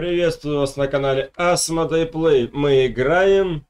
Приветствую вас на канале Asmodee Play. Мы играем...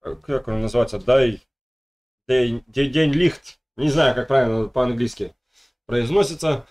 Как он называется? Дай... День, день лихт. Не знаю, как правильно по-английски произносится.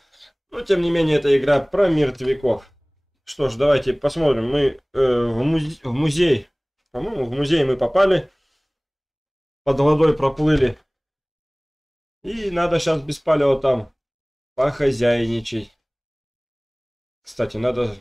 Но, тем не менее, это игра про мертвяков. Что ж, давайте посмотрим. Мы э, в, музе в музей... По-моему, в музей мы попали. Под водой проплыли. И надо сейчас без палева там похозяйничать. Кстати, надо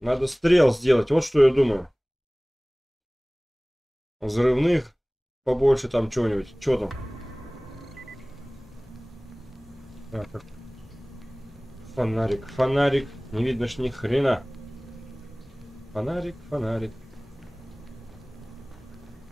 надо стрел сделать, вот что я думаю. Взрывных побольше там чего-нибудь. Что там? А. Фонарик, фонарик. Не видно ж ни хрена. Фонарик, фонарик.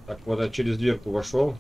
Так, вот я через дверку вошел.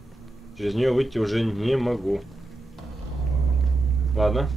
Через нее выйти уже не могу. Ладно.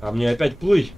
А мне опять плыть.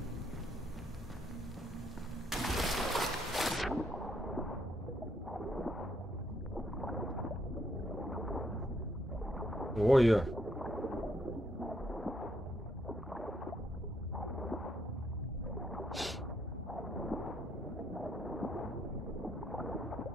Ой, -ой.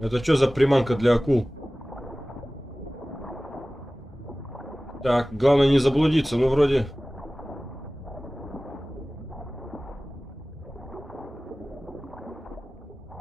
Это что за приманка для акул? Так, главное не заблудиться, ну вроде...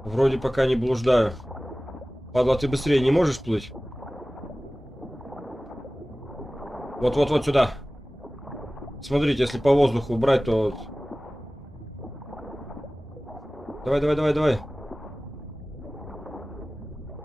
Вроде пока не блуждаю. Падла, ты быстрее не можешь плыть? Вот-вот-вот сюда. Смотрите, если по воздуху брать, то... Давай, давай, давай, давай.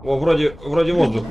О, вроде, вроде воздух.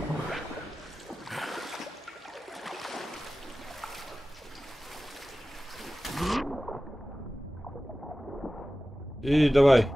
И давай.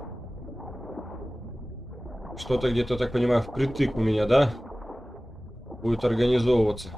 Что-то где-то, так понимаю, впритык у меня, да? Будет организовываться.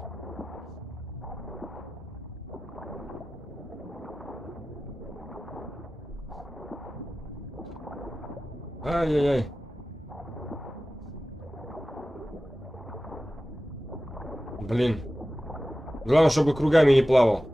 Ай-яй-яй. Блин. Главное, чтобы кругами не плавал.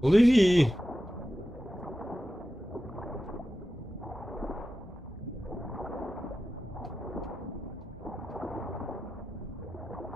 Плыви!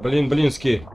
Блин, блинский.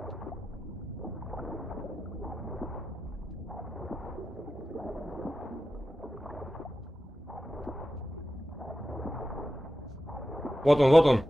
Вот он, вот он.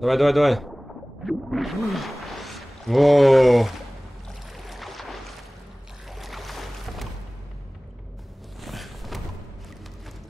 Давай, давай, давай. О.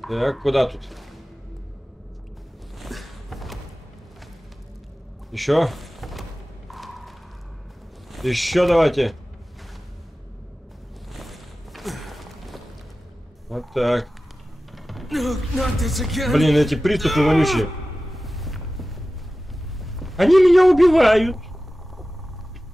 Так, куда тут? Еще? Еще давайте. Вот так. Блин, эти приступы вонючие. Они меня убивают.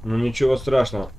Ну ничего страшного.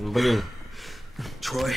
Блин. Troy.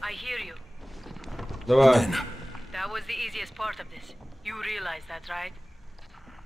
I hear you. Давай. That was the easiest part of this. You realize that, right?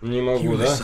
Не могу, да?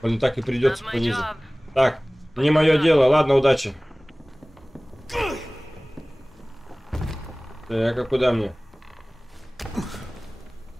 Блин, так и придется понизить. Так, не мое дело. Ладно, удачи. А куда мне?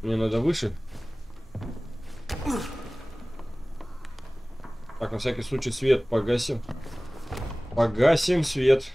Мне надо выше. Так, на всякий случай свет погасим. Погасим свет.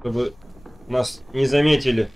Чтобы нас не заметили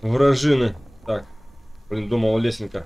вражины. Так, блин, думал лестница.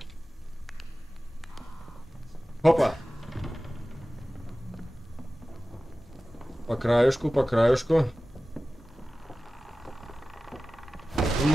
Опа. По краюшку, по краюшку.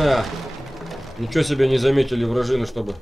На. Ничего себе не заметили вражины, чтобы...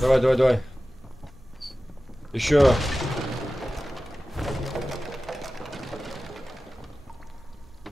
Давай, давай, давай. Еще.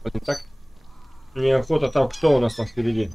Блин, так неохота там. Кто у нас там впереди?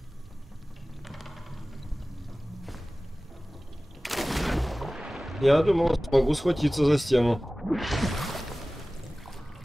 Я думал, смогу схватиться за стену.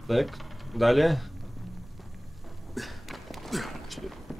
Так, далее.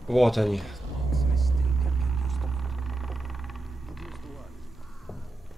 Вот они.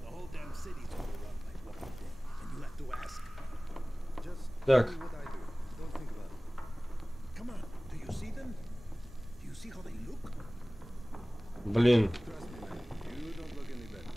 The whole damn city's overrun by Walking Dead, and you have to ask. Just Так. do what I do. Don't think about it. Come on, do you see them? Do you see how they look? Блин. Trust me, man. You don't look any better.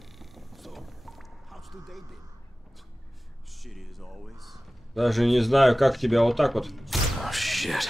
So, how's today been? Shitty as always. Даже не знаю, как тебя вот так вот. Oh, shit.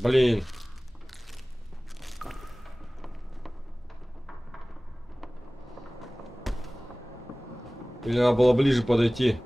Блин. Или надо было ближе подойти.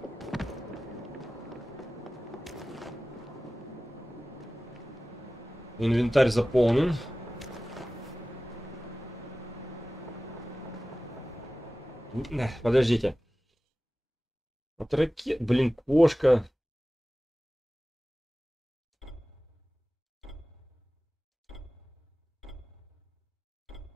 Инвентарь заполнен. Подождите. Вот ракет, блин, кошка.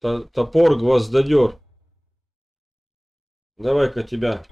Топор, гвоздодер. Давай-ка тебя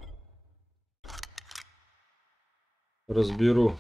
разберу.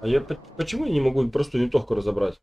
А я по- почему я не могу просто винтовку разобрать?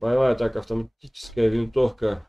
Боевая так, автоматическая винтовка.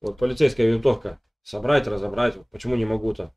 Вот полицейская винтовка. Собрать, разобрать. Почему не могу-то?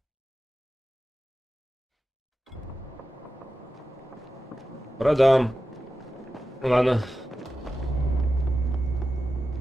Продам. Ладно.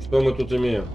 Что мы тут имеем?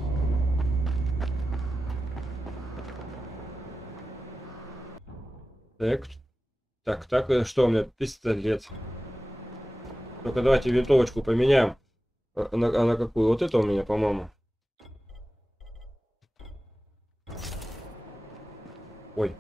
Так. Так, так, э, что у меня? Пистолет. Только давайте винтовочку поменяем. А на, а на какую? Вот это у меня, по-моему. Ой.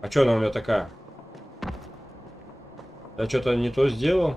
А что она у меня такая? Я что-то не то сделал?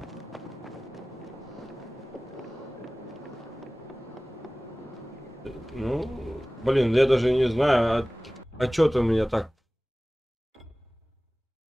Э, Ну, блин, я даже не знаю, а, а что-то у меня так.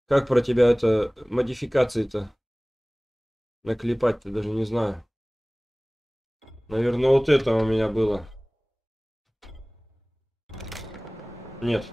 Как про тебя это модификации-то наклепать-то даже не знаю. Наверное, вот это у меня было. Нет.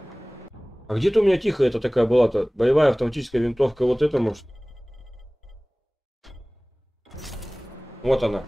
А где-то у меня тихо это такая была-то. Боевая автоматическая винтовка. Вот это может. Вот она.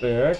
Так.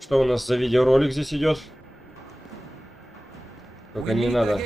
Что у нас за видеоролик здесь идет? Только не надо.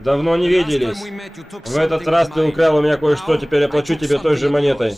Давно не виделись. В этот раз ты украл у меня кое-что, теперь я плачу тебе той же монетой.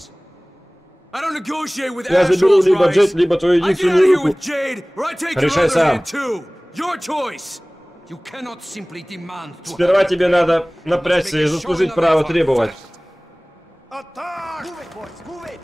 Я заберу либо Джейд, либо твою единственную руку. Решай сам. Сперва тебе надо напрячься и заслужить право требовать.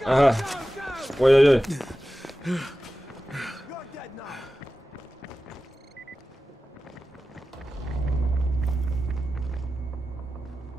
Ага. Ой-ой-ой.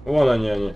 Вон они, они.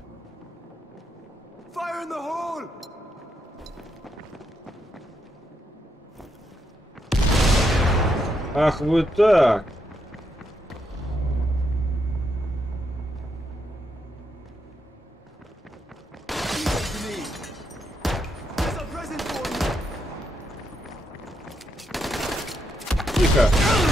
Ах, вы так.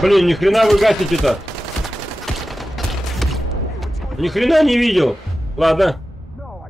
Блин, ни хрена вы гасите-то. Ни хрена не видел. Ладно.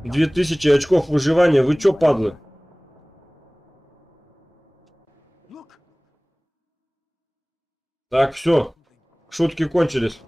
2000 очков выживания. Вы чё, падлы? Так, все. Шутки кончились.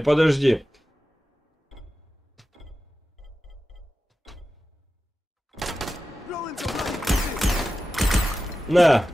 Подожди. Roll into bloody pieces! На.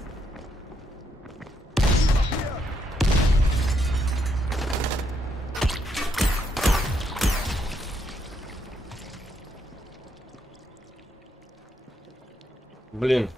Блин.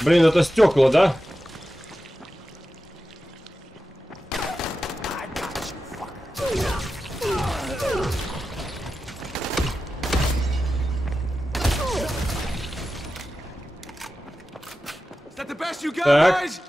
Блин, это стекла, да? I got you, fucker! Так. guys!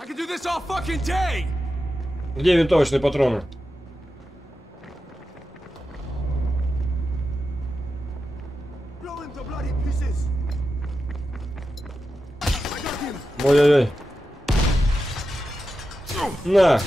I can do this all fucking day! Где винтовочные патроны? Ой-ой-ой. На.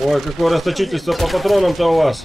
Ой, какое расточительство по патронам-то у вас.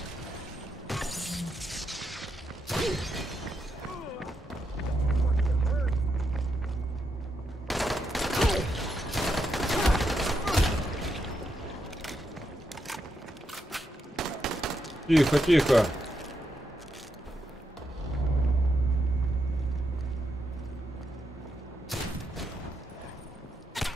Тихо, тихо.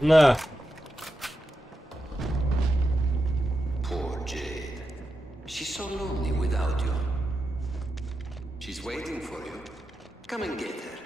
На. Poor Jade. She's so lonely without you. She's waiting for you. Come and get her.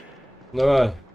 Давай.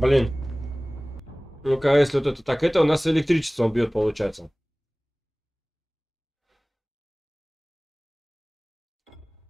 Блин. Ну-ка, если вот это так, это у нас электричеством бьет, получается.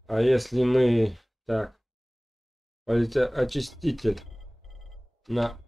А если мы... Так. Очиститель. На.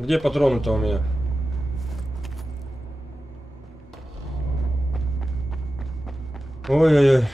Где патроны-то у меня? Ой-ой-ой.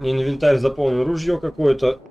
Инвентарь заполнен. Ружье какое-то.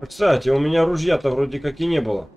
Кстати, у меня ружья-то вроде как и не было.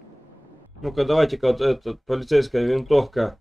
Ну-ка, давайте-ка вот эта полицейская винтовка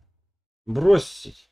бросить.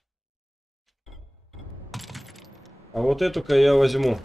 А вот эту-ка я возьму.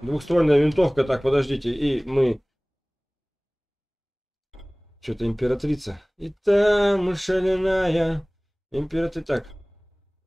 Двухствольная винтовка. Так, подождите. И мы... Что-то императрица. И там шаляная императрица. Так,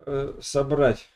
э, собрать.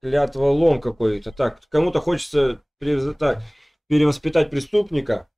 Клятва лом какой-то. Так, кому-то хочется превз- так, перевоспитать преступника.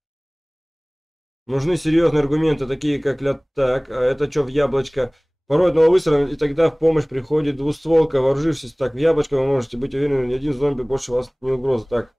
Нужны серьезные аргументы, такие как ля... Так, а это что в яблочко? Порой одного выстрела, и тогда в помощь приходит двустволка. Вооружившись так в яблочко, вы можете быть уверены, ни один зомби больше вас не угроза. Так,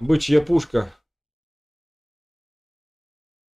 бычья пушка.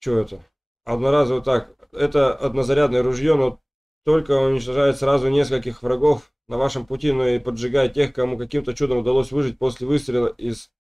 Что это? Одноразово так. Это однозарядное ружье, но только уничтожает сразу нескольких врагов на вашем пути, но и поджигает тех, кому каким-то чудом удалось выжить после выстрела из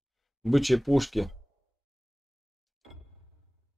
бычьей пушки.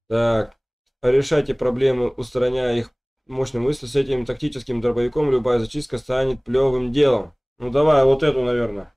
Так, решайте проблемы, устраняя их мощным выстрелом. С этим тактическим дробовиком любая зачистка станет плевым делом. Ну давай вот эту, наверное.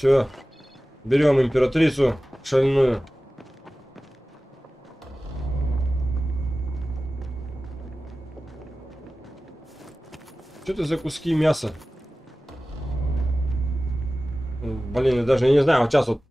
Все. Берем императрицу шальную. Что это за куски мяса? Блин, я даже не знаю, вот сейчас вот,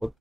вот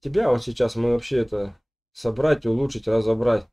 тебя вот сейчас мы вообще это собрать, улучшить, разобрать.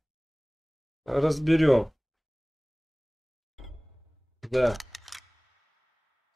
Разберем. Да.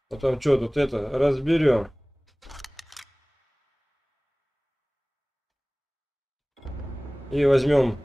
Потом что тут это? Разберем. И возьмем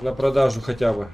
на продажу хотя бы.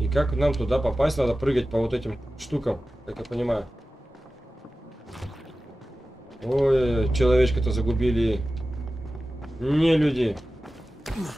И как нам туда попасть? Надо прыгать по вот этим штукам, как я понимаю. Ой, человечка-то загубили. Не люди.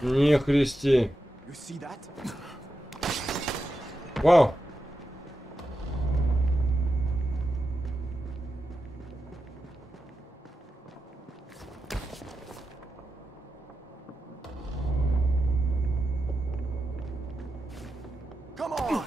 Не христи. Вау. Come on!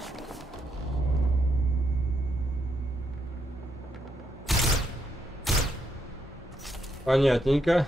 Понятненько.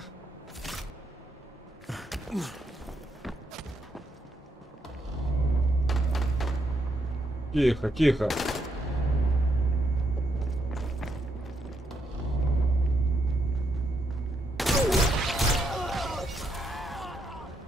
Тихо, тихо.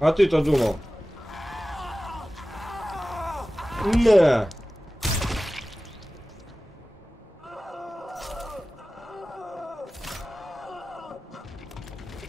А ты-то думал? На!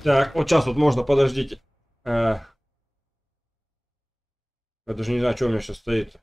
Так, вот сейчас вот можно, подождите. А... Я даже не знаю, что у меня сейчас стоит.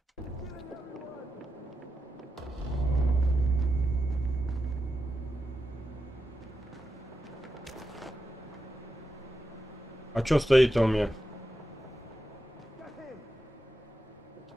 А что стоит-то у меня?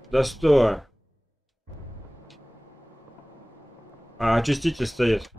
Да сто. А, очиститель стоит.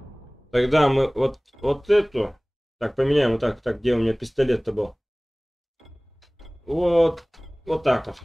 Тогда мы вот, вот эту... Так, поменяем вот так, так, где у меня пистолет-то был? Вот, вот так вот.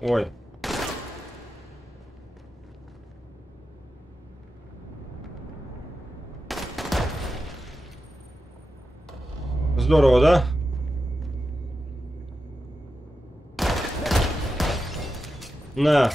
Ой. Здорово, да? На.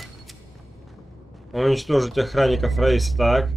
Уничтожить охранников Рейс. Так.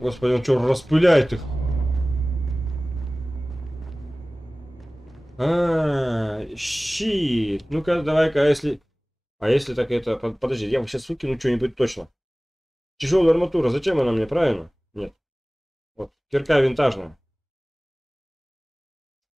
Господи, он что, распыляет их? А, щит. Ну-ка, давай-ка, а если... А если так это... Под- Подожди, я сейчас выкину что-нибудь точно. Тяжелая арматура, зачем она мне, правильно? Нет. Вот, кирка винтажная.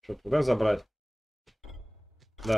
Что, туда забрать? Да.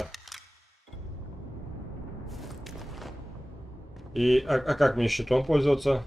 И, а, а как мне щитом пользоваться?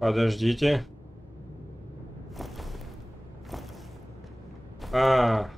Подождите. А,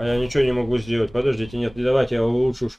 а я ничего не могу сделать. Подождите, нет, не давайте я улучшу.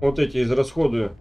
Вот эти израсходую.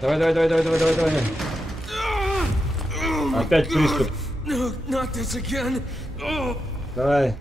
Давай, давай, давай, давай, давай, давай, давай. Опять приступ. Давай.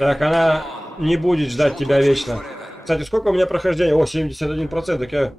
Так, она не будет ждать тебя вечно. Кстати, сколько у меня прохождения? О, 71%. Так я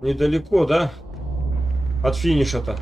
недалеко, да? От финиша-то.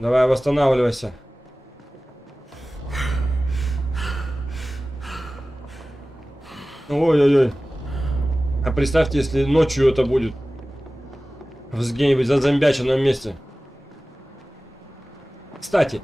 Давай, восстанавливайся. Ой-ой-ой. А представьте, если ночью это будет. В где-нибудь зазомбяченном месте. Кстати,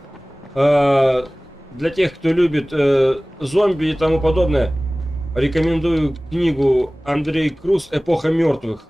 э, для тех, кто любит э, зомби и тому подобное, рекомендую книгу Андрей Круз «Эпоха мертвых».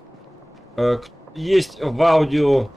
Э, есть в аудио,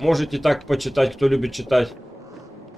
можете так почитать, кто любит читать.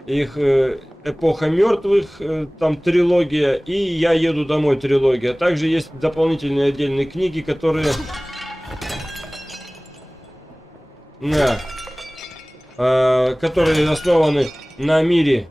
Их э, «Эпоха мертвых», э, там трилогия, и «Я еду домой» трилогия. Также есть дополнительные отдельные книги, которые... Да. Э, которые основаны на мире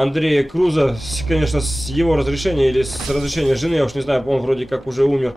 Андрея Круза, с- конечно, с его разрешения или с разрешения жены, я уж не знаю, он вроде как уже умер.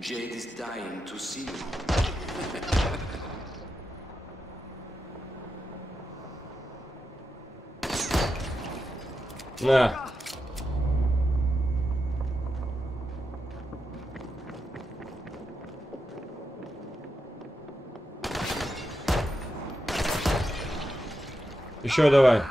You. На. Еще давай.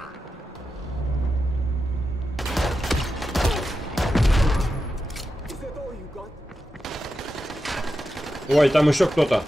Ой, там еще кто-то.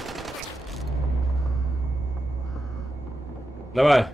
Давай.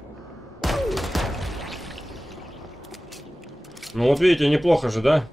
Ну вот видите, неплохо же, да?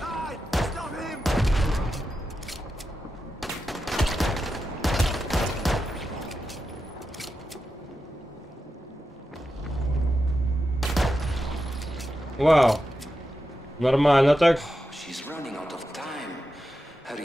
Die! Stop him! Вау. Нормально так. She's running out of time. Hurry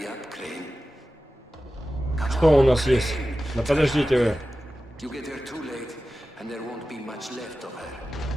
up, Crane. Что у нас есть? Да подождите вы. You get here too late, and there won't be much left of her.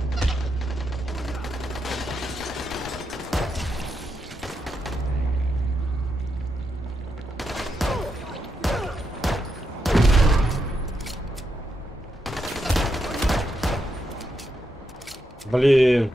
Блин.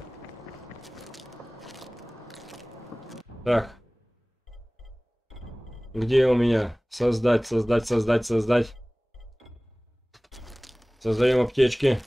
Так. Где у меня? Создать, создать, создать, создать. Создаем аптечки.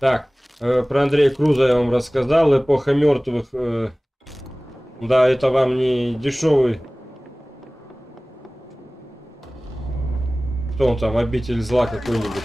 Так, э, про Андрея Круза я вам рассказал. Эпоха мертвых. э, да, это вам не дешевый. Кто он там, обитель зла какой-нибудь.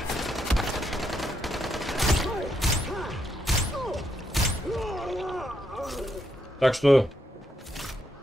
Так что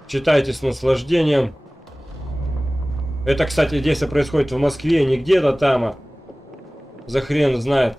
читайте с наслаждением. Это, кстати, действие происходит в Москве, не где-то там, а за хрен знает.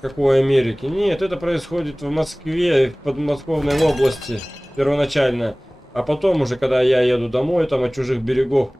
Какой Америки? Нет, это происходит в Москве, в подмосковной области, первоначально. А потом уже, когда я еду домой, там от чужих берегов,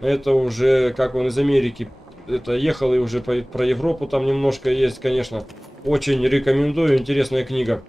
это уже, как он из Америки, это ехал и уже по- про Европу там немножко есть, конечно. Очень рекомендую, интересная книга.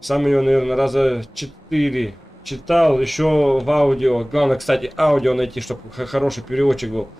Сам ее, наверное, раза четыре читал, еще в аудио. Главное, кстати, аудио найти, чтобы хороший переводчик был,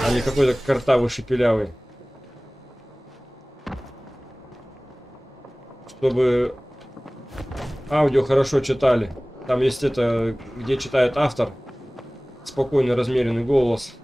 а не какой-то картавый шепелявый. Чтобы аудио хорошо читали. Там есть это, где читает автор. Спокойный, размеренный голос.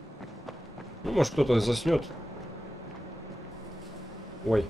Ну, может, кто-то заснет. Ой.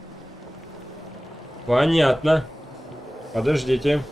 Понятно. Подождите.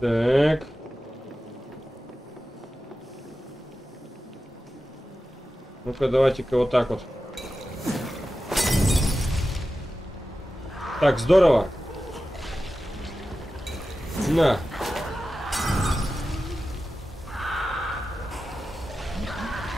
Так. Ну-ка, давайте-ка вот так вот. Так, здорово. На.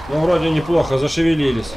Ну, вроде неплохо, зашевелились.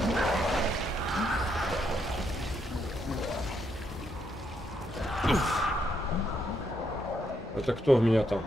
Это кто в меня там?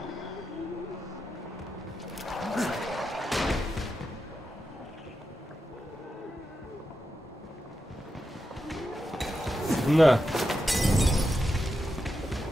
На.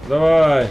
Давай.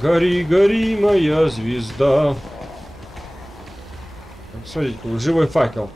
Гори, гори, моя звезда. Смотрите, какой живой факел.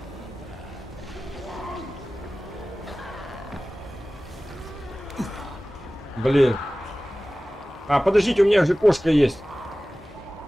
Блин. А, подождите, у меня же кошка есть.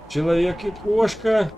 Человек и кошка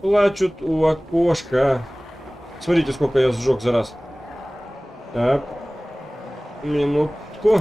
плачут у окошка. Смотрите, сколько я сжег за раз. Так. Минутку.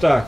Так.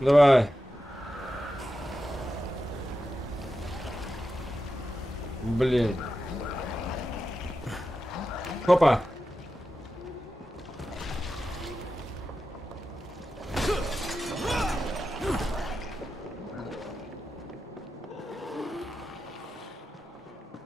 Давай. Блин. Хопа.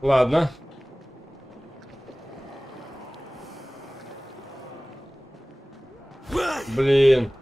Ладно. Блин.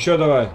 Еще давай.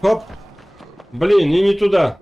Хоп. Блин, и не туда.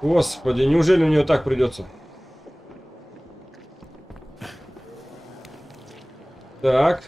Господи, неужели мне так придется? Так.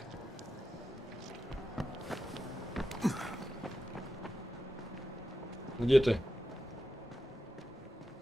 Где ты?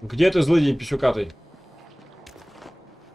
Где ты, злыдень писюкатый?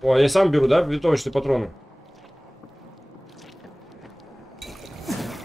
О, я сам беру, да, винтовочные патроны?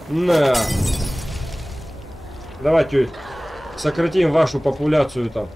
На. Давайте сократим вашу популяцию там.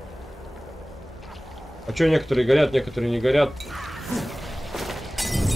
А что некоторые горят, некоторые не горят?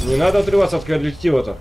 Не надо отрываться от коллектива-то.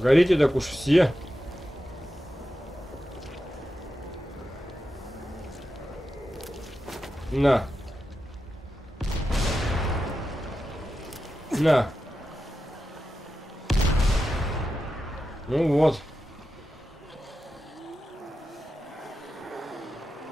Горите так уж все. На. На. Ну вот.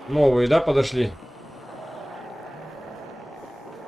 Новые, да, подошли?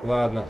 Ладно.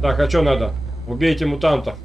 Так, а что надо? Убейте мутантов.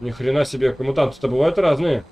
Ни хрена себе, мутанты-то бывают разные.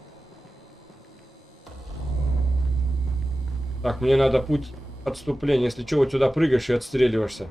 Так, мне надо путь отступления. Если что, вот сюда прыгаешь и отстреливаешься.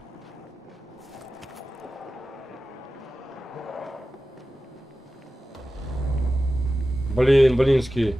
Блин, блинский.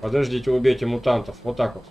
Подождите, убейте мутантов. Вот так вот.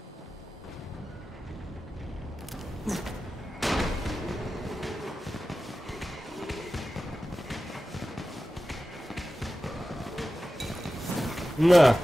На.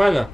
Нормально?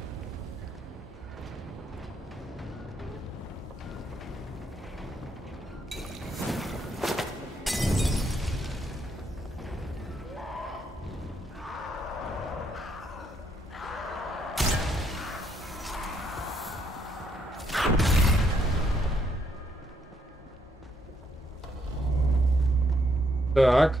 Так.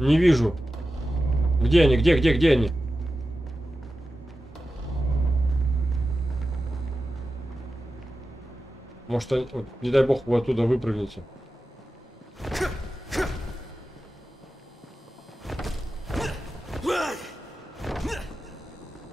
Не вижу. Где где, где они? Может, они- вот, не дай бог, вы оттуда выпрыгнете.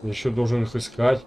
Еще должен их искать.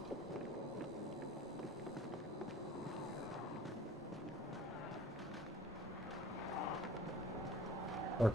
Так.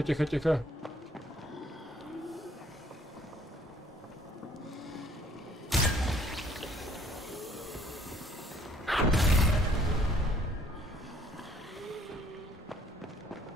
Тихо, тихо, тихо.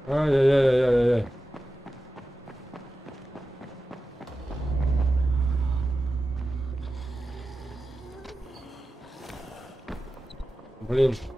Ай-яй-яй-яй-яй. Блин.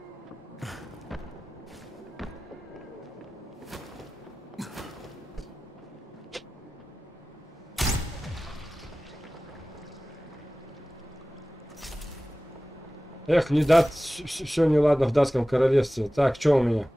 Эх, не дат, все неладно в датском королевстве. Так, что у меня?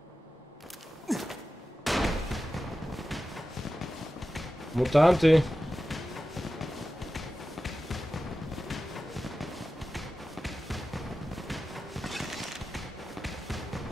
Мутанты.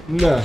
На.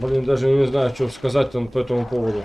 Блин, даже не знаю, что сказать по этому поводу.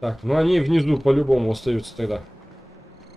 Так, ну они внизу по-любому остаются тогда.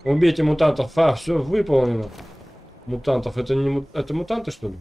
Убейте мутантов. А, все выполнено. Мутантов. Это не это мутанты, что ли?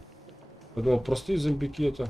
Я думал, простые зомбики это.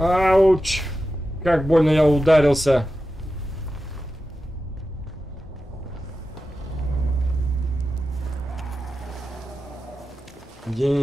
Ауч! Как больно я ударился.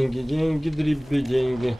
Деньги, деньги, дрибби, деньги.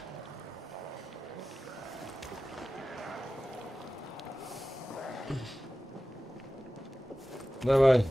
Давай.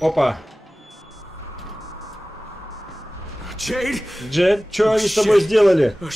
Опа. Jade? Джет, что они с тобой сделали? Oh.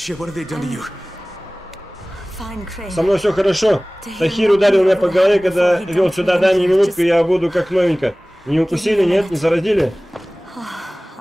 Со мной все хорошо. Тахир ударил меня по голове, когда вел сюда. Дай мне минутку, я буду как новенько. Не укусили, нет? Не заразили?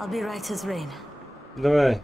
I'll be right as rain. Давай.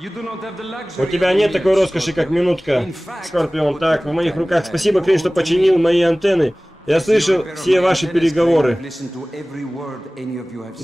У тебя нет такой роскоши, как минутка, Скорпион. Так, в моих руках. Спасибо, Крейн, что починил мои антенны. Я слышал все ваши переговоры.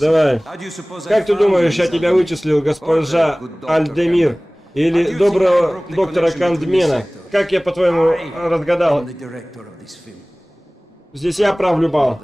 Давай. Как ты думаешь, я тебя вычислил, госпожа Альдемир? Или доброго доктора Кандмена? Как я, по-твоему, разгадал? Здесь я правлю бал.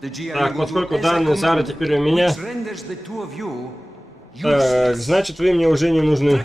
Так, поскольку данные Сары теперь у меня, так, значит вы мне уже не нужны.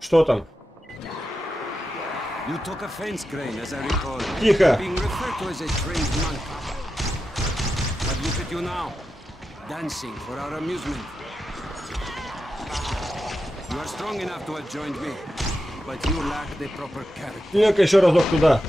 Что там? Тихо. Dancing for our amusement. You are strong enough to have joined me, Ну-ка еще разок туда.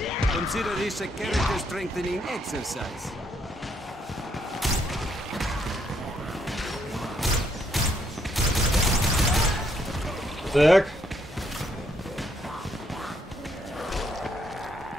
Так.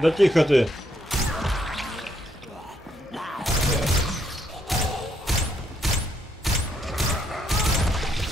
Да тихо ты.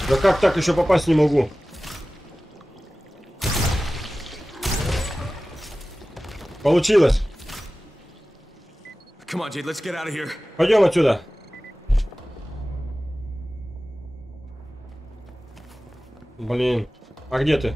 Да как так еще попасть не могу? Получилось. Come on, Jade, let's get out of here. Пойдем отсюда. Блин. А где ты?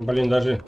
Блин, даже...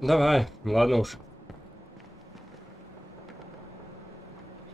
Давай, ладно уж.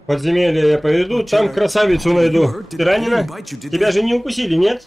Подземелье я поведу, там красавицу найду. Ты ранена? Тебя же не укусили, нет?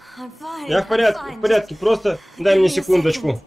Я в порядке, в порядке, просто дай мне секундочку.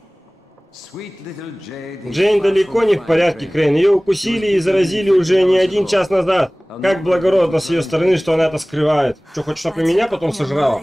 Джейн далеко не в порядке. Крейн. Ее укусили и заразили уже не один час назад. Как благородно с ее стороны, что она это скрывает. Что, хочешь, чтобы меня потом сожрала?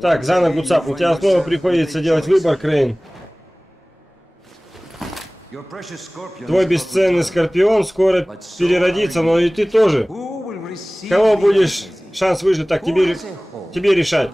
Так, за ногу цап. У тебя снова приходится делать выбор, Крейн. Твой бесценный скорпион скоро переродится, но и ты тоже. Кого будешь шанс выжить, так тебе, тебе решать.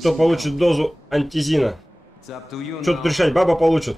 Кто получит дозу антизина. Что тут решать, баба получит.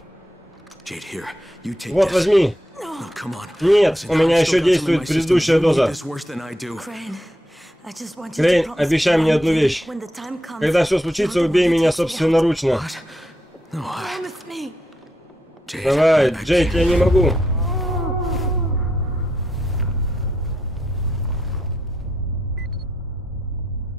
Вот, возьми. Нет, у меня еще действует предыдущая доза. Крейн, обещай мне одну вещь. Когда все случится, убей меня собственноручно. Jade, Давай, Джейд, я не могу.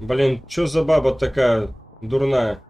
Блин, что за баба такая дурная?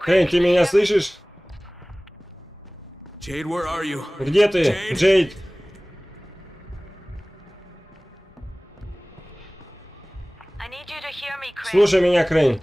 Крейн, ты меня слышишь? Jade, where are you? Где ты, Джейд? Слушай меня, Крейн.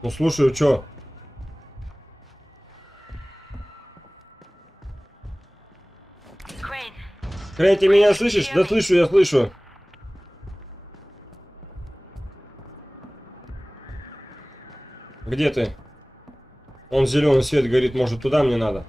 Ну слушаю, чё? Крейн, ты меня слышишь? Да слышу, я слышу. Где ты? Он зеленый свет горит, может туда мне надо?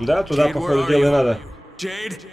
Да, туда, походу, дело и надо. Jade?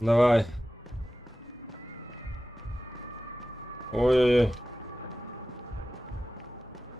Давай. Ой-ой-ой.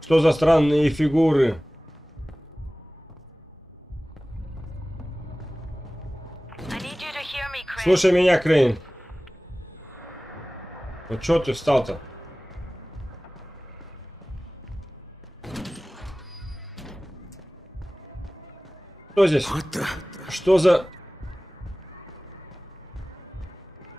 Что за странные фигуры? Me. Слушай меня, Крейн. Ну чё ты встал-то? Что здесь? Что за...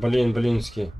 Блин, блинский.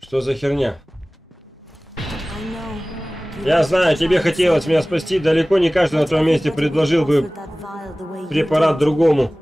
Что за херня? Я знаю, тебе хотелось меня спасти. Далеко не каждый на твоем месте предложил бы препарат другому.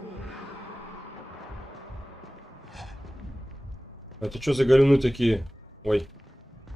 Это что за галюны такие? Ой.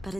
But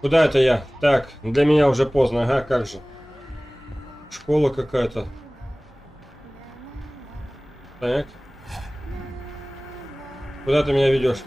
Куда это я? Так, для меня уже поздно, ага, как же. Школа какая-то. Так. Куда ты меня ведешь?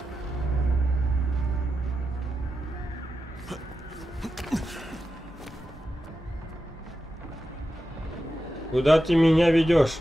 Куда ты меня ведешь?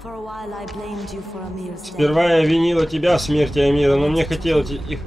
Сперва я винила тебя в смерти Амира, но мне хотелось их...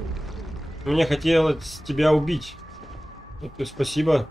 Мне хотелось тебя убить. Ты спасибо.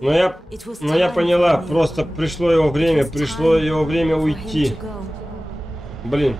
Но я, но я поняла, просто пришло его время, пришло его время уйти. Блин.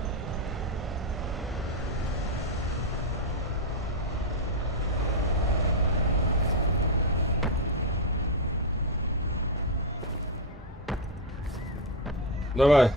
Давай.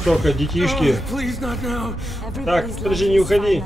Столько детишки. Everybody's подожди, не уходи.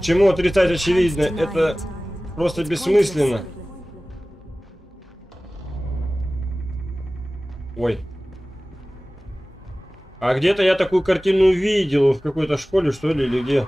Чему отрицать очевидно? Это просто бессмысленно. Ой. А где-то я такую картину видел в какой-то школе, что ли, или где?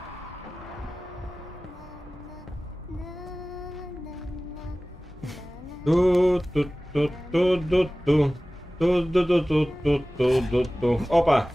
Ту-ту-ту-ту-ту-ту. Ту-ду-ду-ту-ту-ту-ту-ту. Опа!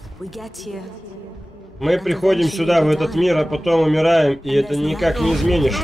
Мы приходим сюда, в этот мир, а потом умираем, и это никак не изменишь.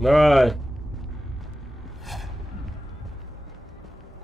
Давай.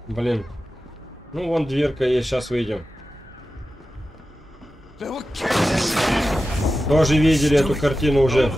Блин. Ну, вон дверка есть, сейчас выйдем. Тоже видели эту картину уже.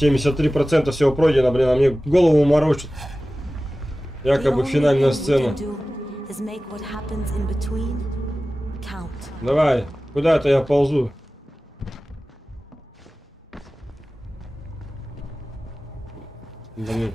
73% всего пройдено, блин, а мне голову морочит. Якобы финальная сцена. Давай, куда-то я ползу. Блин.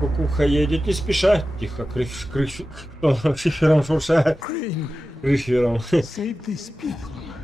Кукуха едет не спеша. Тихо, крыш, крыш. Крыш. Ну, gone. как алкаша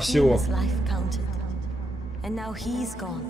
всего. His life counted, and now he's gone.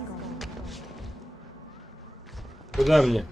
Куда мне?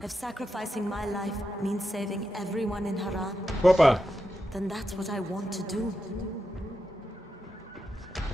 If sacrificing my life means saving everyone in Haran, Хопа, then that's what I want to do.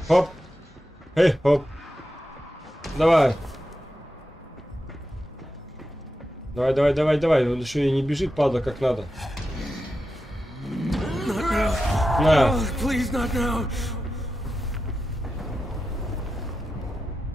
хоп. Эй, хоп. Давай. Давай, давай, давай, давай. Он еще и не бежит, падла, как надо. На,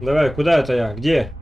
давай, куда это я? Где?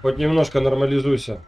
Хоть немножко нормализуйся.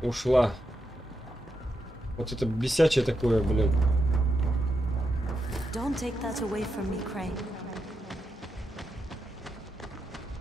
Ушла. Вот это бесячее такое, блин. Don't take that away from me, Crane.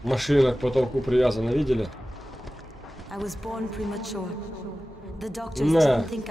Машина к потолку привязана, видели? Didn't think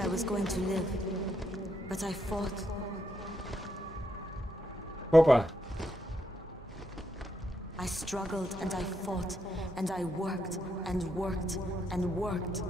I struggled and I fought. And I worked and worked and worked.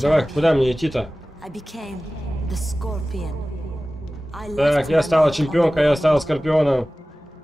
Давай, куда мне идти-то? I became the scorpion. Так, я стала чемпионкой, я стала скорпионом.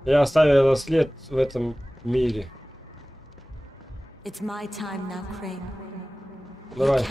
Я оставила след в этом мире. Давай,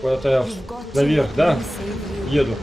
куда-то я наверх, да? Еду.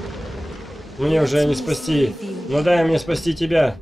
Мне уже не спасти. Но дай мне спасти тебя.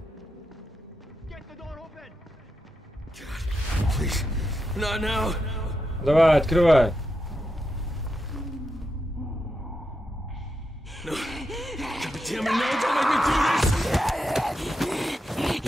Давай, открывай. God damn it, no, don't make me do this.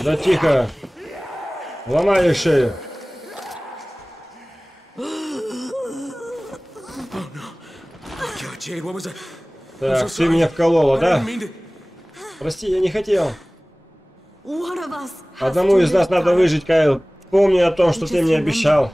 Да тихо. Ломай ей шею. Так, ты меня вколола, да? Прости, я не хотел. Одному из нас надо выжить, Кайл. Помни о том, что ты мне обещал.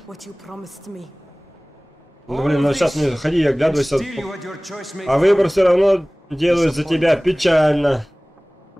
Ну, блин, ну сейчас мне ходи, оглядывайся. Choice made. А выбор все равно делают за тебя печально.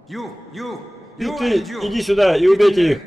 И ты иди сюда и убейте их.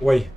Ой.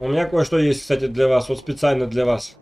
У меня кое-что есть, кстати, для вас. Вот специально для вас.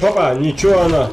Опа, ничего она.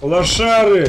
Лошары.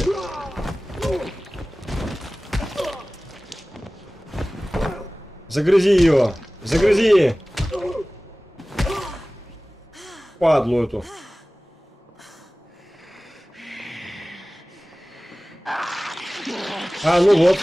Загрызи его! Загрызи! Падлу эту. А, ну вот.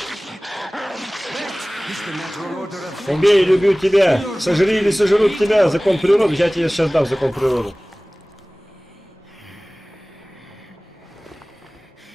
Убей убью тебя. Сожри или сожрут тебя. Закон природы. Я тебе сейчас дам закон природы.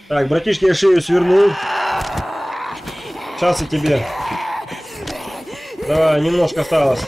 Так, братишки, я шею свернул. Сейчас и тебе. Давай, немножко осталось.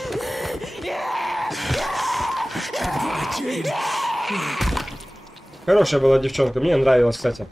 Хорошая была девчонка, мне нравилась, кстати.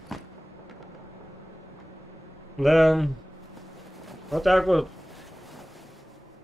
Да. Вот так вот.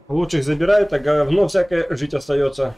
Лучших забирают, а говно всякое жить остается.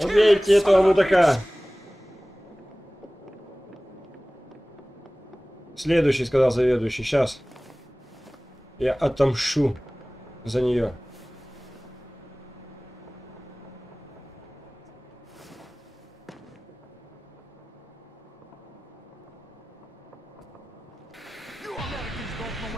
Убейте этого мудака. Следующий, сказал заведующий. Сейчас. Я отомщу за нее.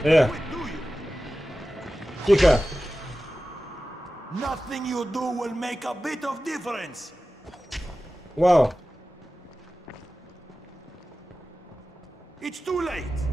Э, тихо. Nothing you do will make a bit of difference. Вау. It's too late.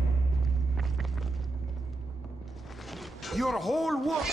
Your whole work.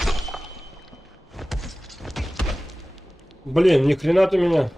Блин, ни хрена ты меня.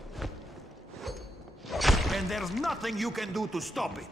And there's nothing you can do to stop it.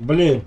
Блин.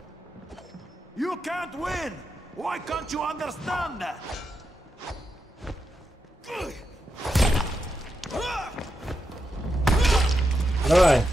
You can't win. Why can't you understand that? Давай.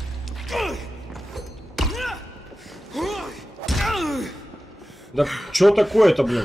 Да что такое-то, блин?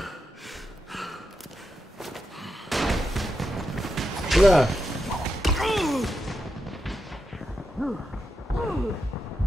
На.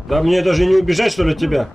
Да мне даже не убежать, что ли, от тебя?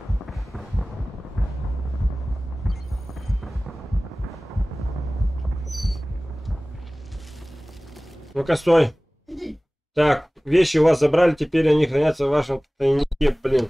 Ну-ка, стой. Так, вещи у вас забрали, теперь они хранятся в вашем тайнике, блин.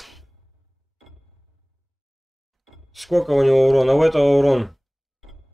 Сколько у него урона? У этого урон.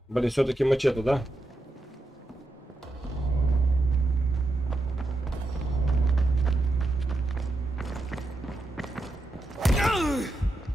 Блин, все-таки мачете, да?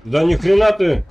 Да ни хрена ты!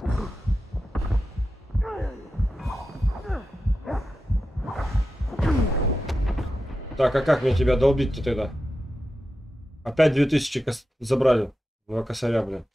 Так, а как мне тебя долбить-то тогда? Опять 2000 кос... забрали. Два косаря, блин.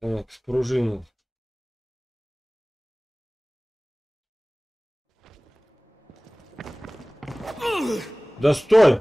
Так, с Да стой!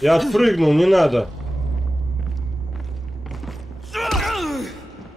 Я отпрыгнул, не надо.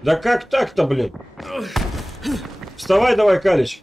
Да как так-то, блин? Вставай давай, Калич.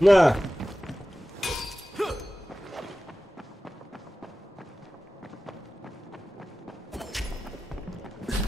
На!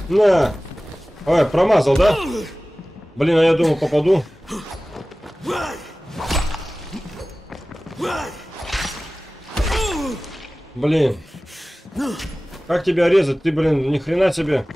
На! Ой, промазал, да? Блин, а я думал попаду. Блин. Как тебя резать? Ты, блин, ни хрена себе.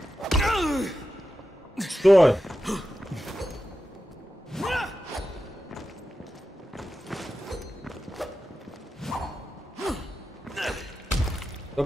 Стой. Да,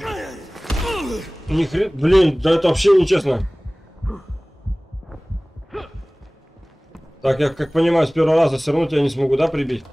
ни хрена, блин, да это вообще нечестно. Так, я как понимаю, с первого раза все равно тебя не смогу, да, прибить?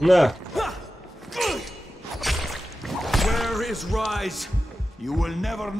На,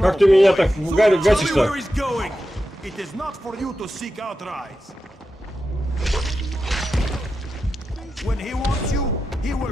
как ты меня так в me гасишь-то?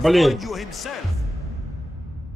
Блин.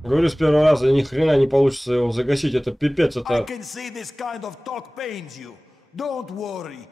Говорю с первого раза, ни хрена не получится его загасить. Это пипец, I это... can see this kind of talk pains you. Don't worry,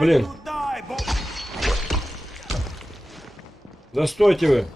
Блин. die, Да стойте вы.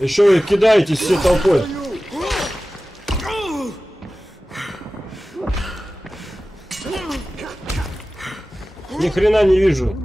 Еще вы кидаетесь всей толпой. Ни хрена не вижу.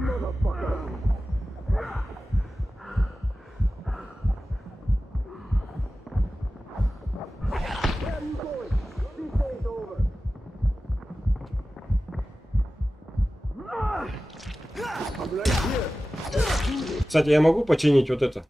Кстати, я могу починить вот это?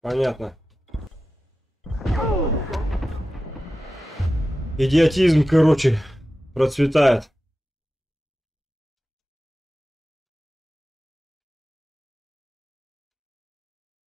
Понятно. Идиотизм, короче, процветает.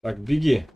Так, беги.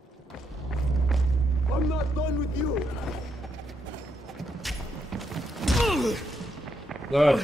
Давай.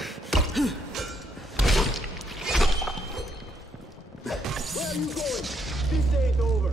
Where are you going? This ain't over. It's over when I say it's over.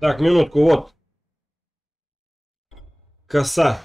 Так, минутку, вот. Коса.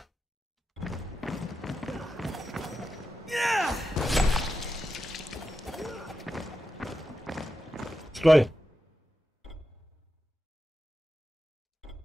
Стой.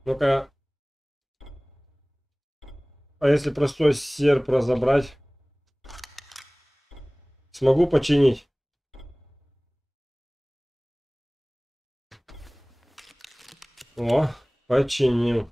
Ну-ка. А если простой серп разобрать? Смогу починить? О, починил.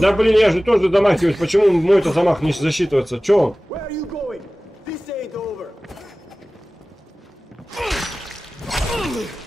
Да блин, я же тоже замахиваюсь. Почему мой-то замах не засчитывается? Чё он? Where are you going? This ain't over.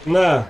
На.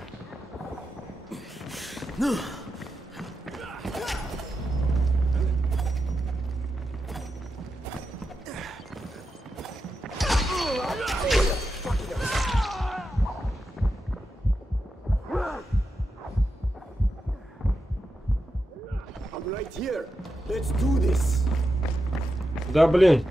Да блин.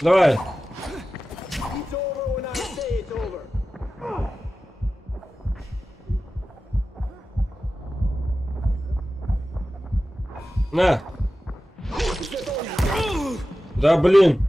Давай. На. Да блин.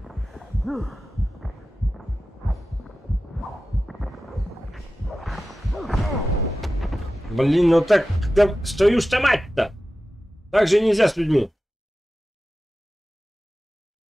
Блин, ну так, да, стою ж мать-то. Так же нельзя с людьми.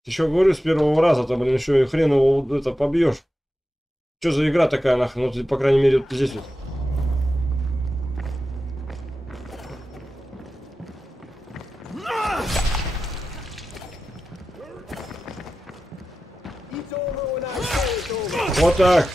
Еще говорю с первого раза, то, блин, еще и хрен его это побьешь. Что за игра такая, нахрен? Ну, по крайней мере, вот здесь вот. It's over when I say it's over. Вот так.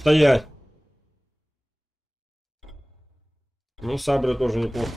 Стоять. Ну, сабля тоже неплохо.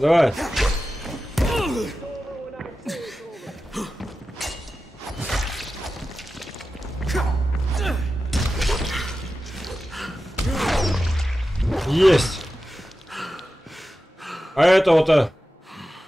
Давай. Есть. А этого-то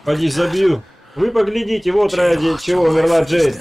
поди забью. Вы поглядите, вот ради чего умерла Джейд.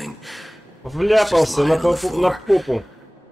Вляпался на попу, на попу.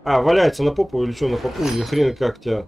А, валяется на попу или что на попу, или хрен как тебя.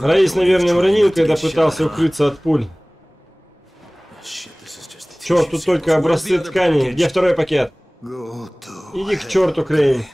Раис, наверное, уронил, когда пытался укрыться от пуль. Черт, тут только образцы ткани. Где второй пакет? Иди к черту, Крейн.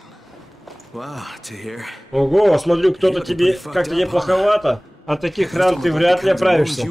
Ого, смотрю, кто-то тебе pretty fucked как тебе up, huh? плоховато. От таких ран ты вряд ли оправишься.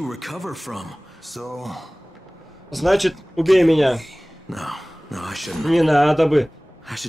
Значит, убей меня. Не надо бы.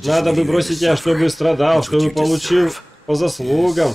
Надо бы бросить тебя, чтобы страдал, чтобы получил по заслугам.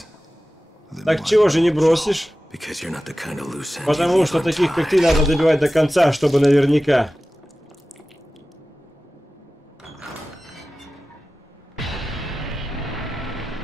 Так чего же не бросишь? Потому что таких, как ты, надо добивать до конца, чтобы наверняка.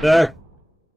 Так.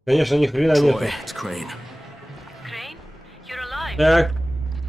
Конечно, ни хрена Troy, нету. it's Crane. Crane, you're alive. Так.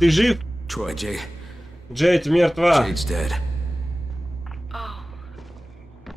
Ты жив? Troy, Jay, Джейд мертва. Oh,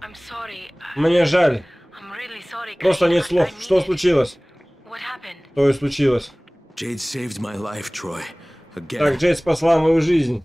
I'm sorry. I- Мне жаль. I'm really sorry. Просто нет слов. Что случилось? Что и случилось. Jade saved my life, Troy. Again. Так, Джейд спасла мою жизнь.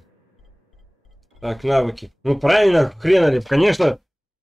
Так, навыки. Ну правильно, хренали. Конечно,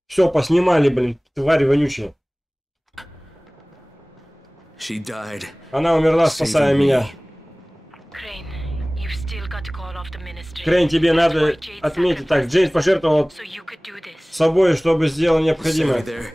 все поснимали, блин, твари вонючие. She died. Она умерла, спасая меня. Крейн, тебе надо отметить. Так, Джейд пожертвовал собой, чтобы сделал необходимое. Так,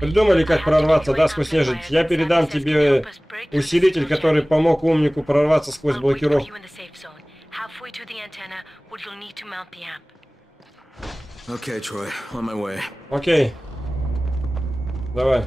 придумали, как прорваться, да, сквозь нежить. Я передам тебе усилитель, который помог умнику прорваться сквозь блокировку. You in the safe zone. Halfway to the antenna, but you'll need to mount the amp. Okay, Troy. On my way. Окей. Давай.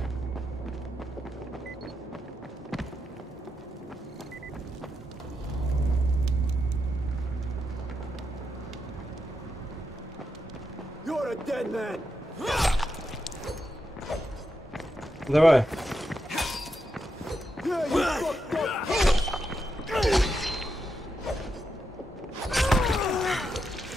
You're a dead man. Давай. Yeah, you fucked up.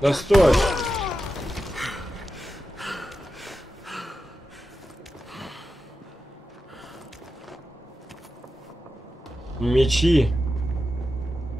Да стой. Мечи.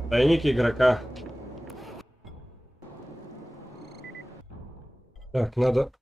Тайник игрока. Так, надо...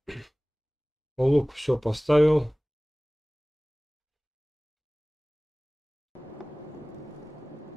Лук все поставил.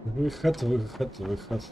Выход, выход, выход.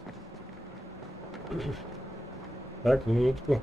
Так, минутку.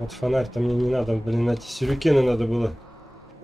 Вот фонарь-то мне не надо, блин, эти сюрикены надо было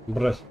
брать.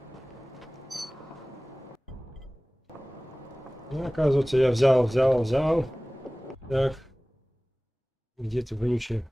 Ну, оказывается, я взял, взял, взял. Так. Где ты, вонючая?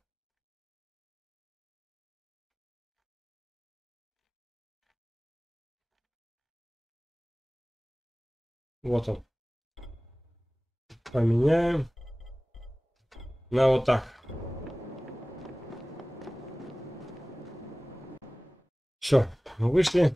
Вот он. Поменяем. На вот так. Все, мы вышли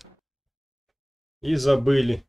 и забыли.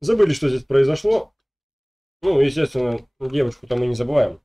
Забыли, что здесь произошло. Ну, естественно, девушку-то мы не забываем.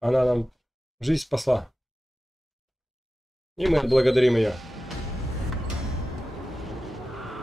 Она нам жизнь спасла. И мы благодарим ее.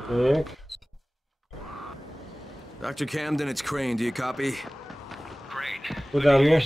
Так, Dr. Camden, it's Crane. Do you copy? Crane. Куда мне?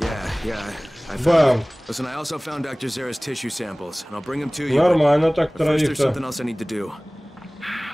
Yeah, yeah. I found Бам! it. Listen, I also found Dr. Zera's tissue samples, and I'll bring them to you. but- Нормально так but first, there's троих-то. something else I need to do.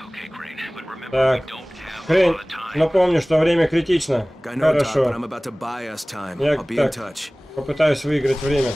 Okay, Crane. But remember, Так. we don't have a Хрень, lot of time. напомню, что время критично. I know, Doc, but Хорошо. I'm about to buy us time. Я I'll be in так touch. попытаюсь выиграть время.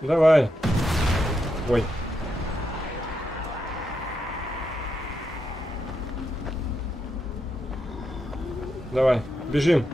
Давай. Ой. Давай, бежим.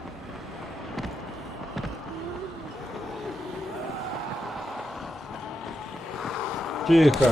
Тихо.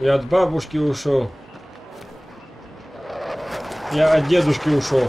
Я от бабушки ушел. Я от дедушки ушел.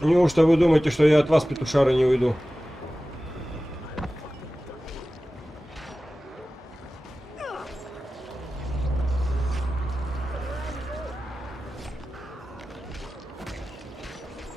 Неужто вы думаете, что я от вас, петушары, не уйду?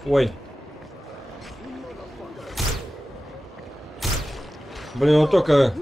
Ой. Блин, вот только...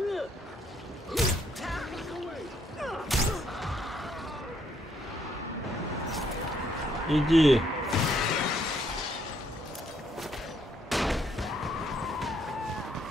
Иди.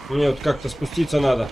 Мне вот как-то спуститься надо.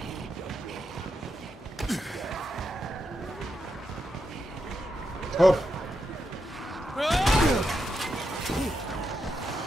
Хоп.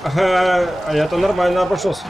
Ага, а я-то нормально обошелся.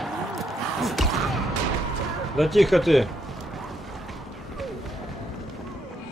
Да тихо ты.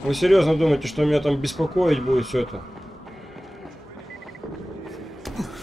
Вы серьезно думаете, что меня там беспокоить будет все это?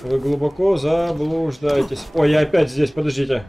Вы глубоко заблуждаетесь. Ой, я опять здесь, подождите.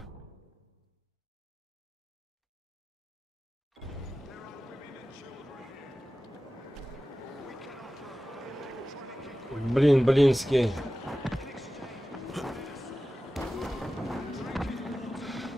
Блин, блинский.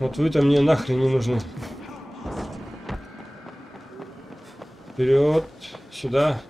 Вот вы-то мне нахрен не нужны. Вперед, сюда,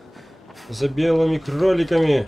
за белыми кроликами.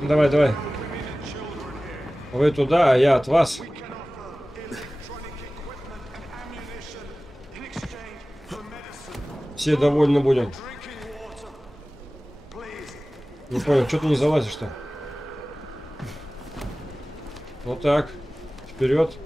Давай, давай. Вы туда, а я от вас. Все довольны будем. Не понял, что ты не залазишь-то? Вот так. Вперед.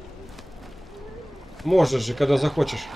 Можешь же, когда захочешь.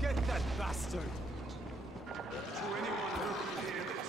Get that bastard! To anyone who can hear this,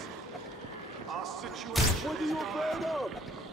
our situation what are you afraid of?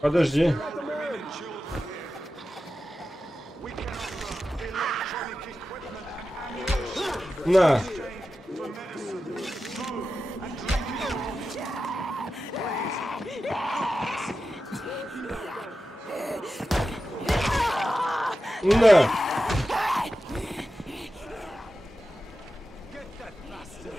Подожди. Women and children here. We can offer electronic equipment and ammunition На. На.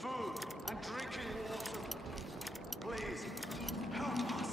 food, and drinking water. Please, help us.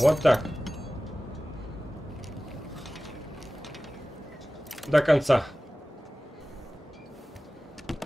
Вот так. До конца.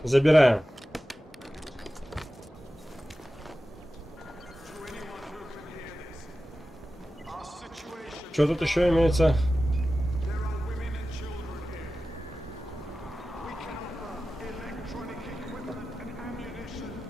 Забираем. Что тут еще имеется?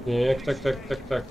Так, так, так, так, так.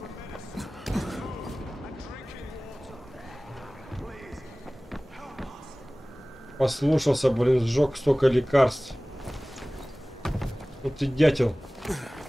Послушался, блин, сжег столько лекарств. Ты дятел.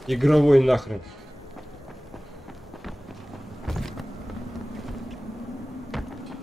Игровой нахрен.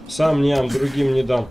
Сам не ам, другим не дам.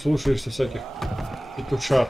Слушаешься всяких петушар.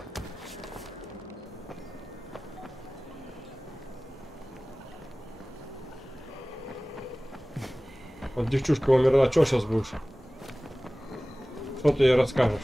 Вот девчушка умерла, что сейчас будешь? Что ты ей расскажешь?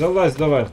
Залазь давай.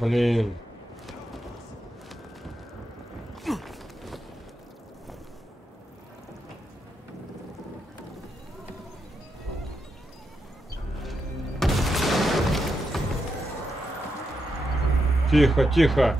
Блин. Тихо, тихо.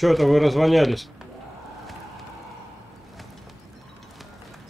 Что это вы развонялись?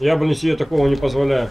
Я бы не себе такого не позволяю.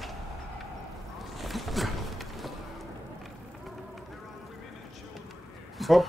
Хоп.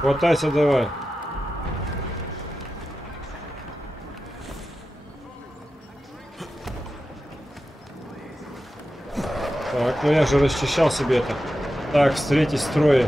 Хватайся давай. Так, ну я же расчищал себе это. Так, встретить строя.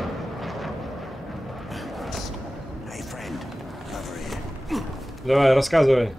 Давай, рассказывай.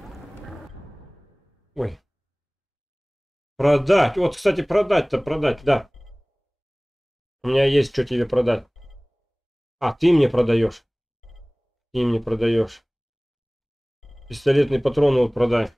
Ой. Продать. Вот, кстати, продать-то продать, да. У меня есть что тебе продать. А, ты мне продаешь. Ты мне продаешь. Пистолетный патрон вот продай.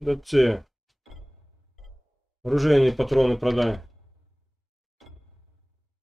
Да ты. Оружейные патроны продай.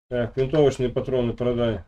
Так, винтовочные патроны продай.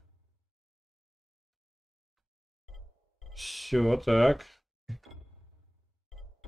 Все, так.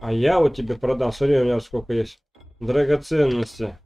А я вот тебе продал. Смотри, у меня сколько есть. Драгоценности.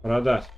Продать.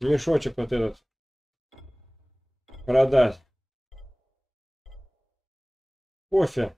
Мешочек вот этот. Продать. Кофе.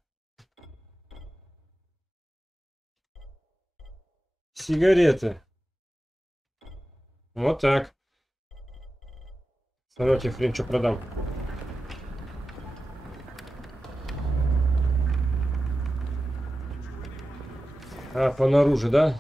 Сигареты. Вот так. Смотрите, хрен что продам. А, понаружи, да?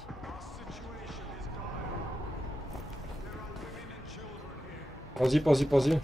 Ползи, ползи, ползи.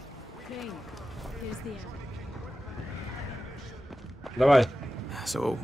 Давай,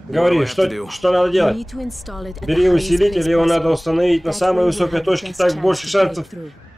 говори, что, что надо делать? Бери усилитель, его надо установить на самой высокой точке, так больше шансов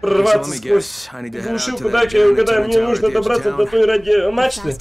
прорваться сквозь глушилку. gem угадаю, мне нужно добраться до той радиомачты.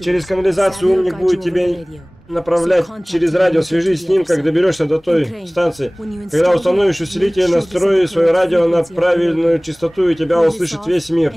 Через канализацию умник будет тебе направлять через радио. Свяжись с ним, как доберешься до той станции. Когда установишь усилитель, настрой свое радио на правильную частоту, и тебя услышит весь мир.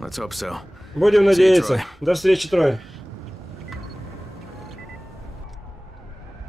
Let's hope so. Будем надеяться. До встречи, Трой.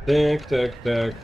Так, так, так.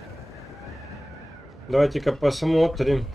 Давайте-ка посмотрим.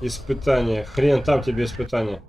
Испытание. Хрен там тебе испытание.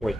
Ой.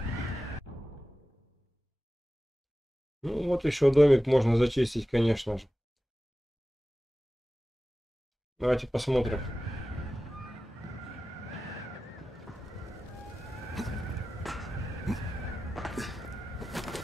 Ну вот еще домик можно зачистить, конечно же. Давайте посмотрим.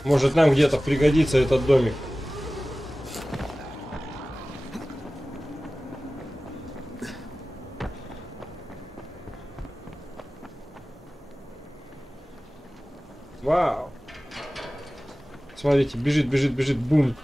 Может нам где-то пригодится этот домик. Вау. Смотрите, бежит, бежит, бежит, бум.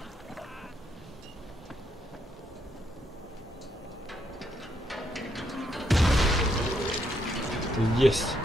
Есть.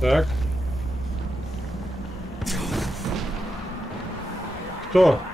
Так. Кто?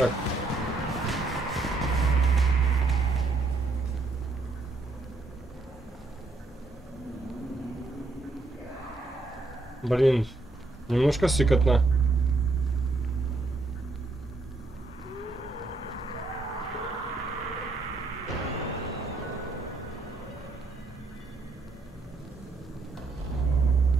Так. Блин, немножко сыкотно.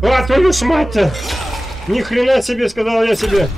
А, твою ж мать-то! Ни хрена себе, сказал я себе.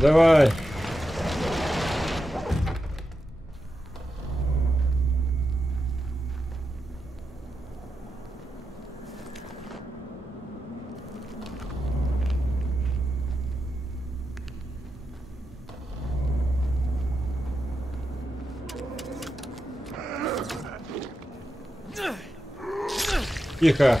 Тихо.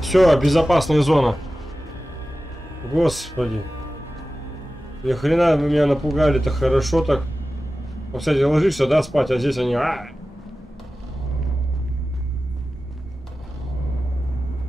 Все, безопасная зона. Господи. Ни хрена вы меня напугали-то хорошо так. Вот, кстати, ложишься, да, спать, а здесь они... А!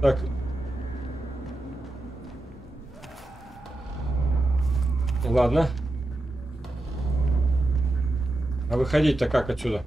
Так. Ладно. Выходить-то как отсюда?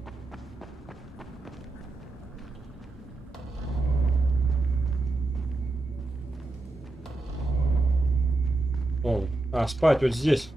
О, а, спать вот здесь.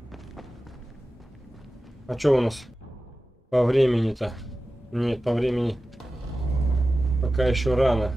А что у нас по времени-то? Нет, по времени пока еще рано.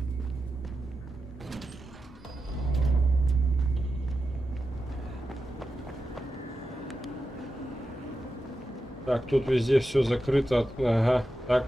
Тут везде все закрыто. Ага, так.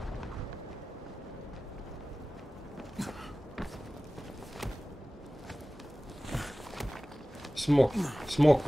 Смог, смог.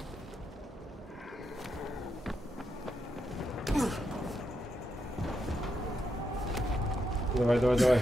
Давай, давай, давай.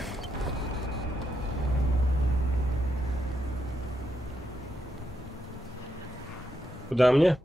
Куда мне?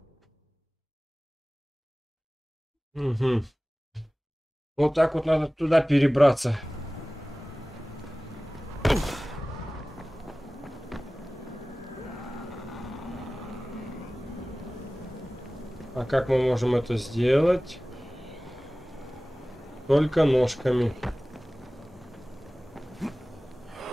Угу. Вот так вот надо туда перебраться. А как мы можем это сделать? Только ножками.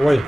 Ой.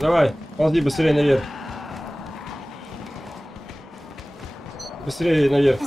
Давай, ползи быстрее наверх. Быстрее наверх.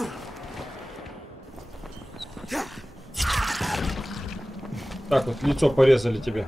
Так вот, лицо порезали тебе.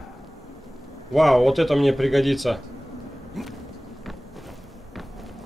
Вау, вот это мне пригодится.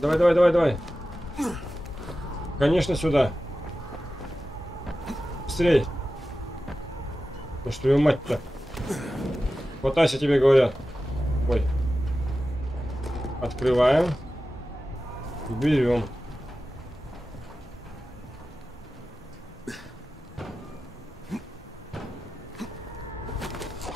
Давай, давай, давай, давай. Конечно, сюда. Быстрей. Ну что твою мать-то? Хватайся, тебе говорят. Открываем. Берем.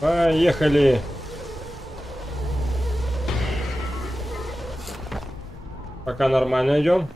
Поехали. Пока нормально идем.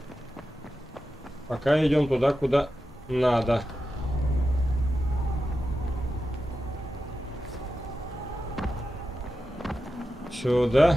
Пока идем туда, куда надо. Сюда.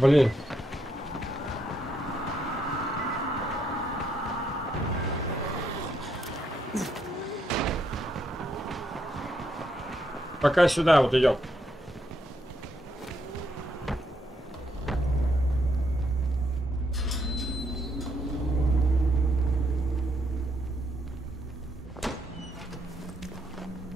Блин. Пока сюда вот идем.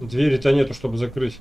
Двери-то нету, чтобы закрыть.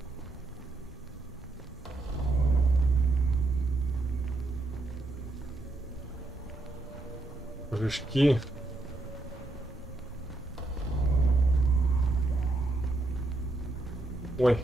Прыжки. Ой.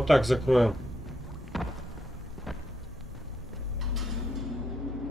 Вот так закроем.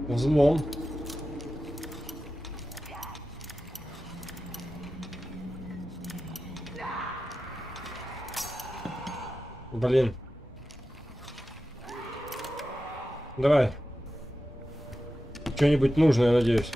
Взлом. Блин. Давай. Что-нибудь нужное, надеюсь.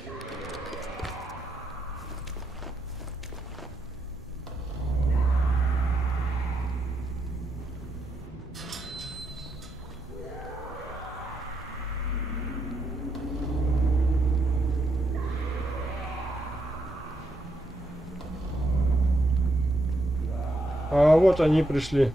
они пришли.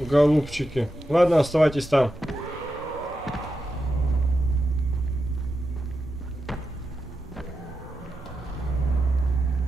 Голубчики. Ладно, оставайтесь там.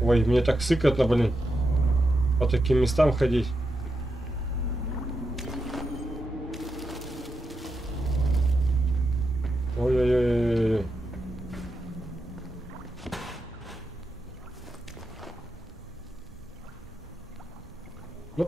Ой, мне так сыкотно, блин. По таким местам ходить.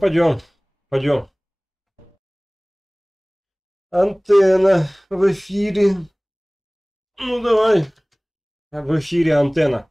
Пойдем. Пойдем. Антенна в эфире. Ну, давай. В эфире антенна.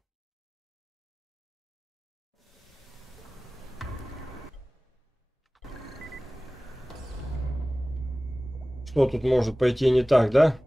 Что тут может пойти не так, да?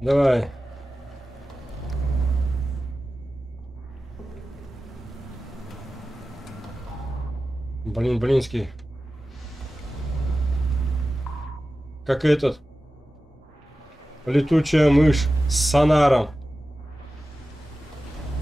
Давай. Блин, блинский. Как этот. Летучая мышь с сонаром.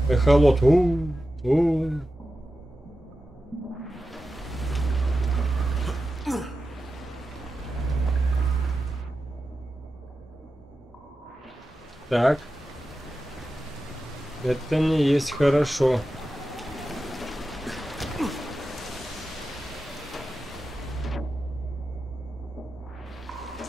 Эхолот. У -у -у. Так. Это не есть хорошо.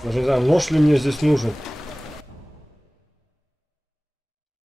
Даже не знаю, нож ли мне здесь нужен.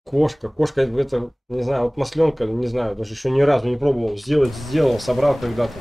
Кошка. Кошка это, не знаю, вот масленка, не знаю, даже еще ни разу не пробовал. Сделать, сделал, собрал когда-то.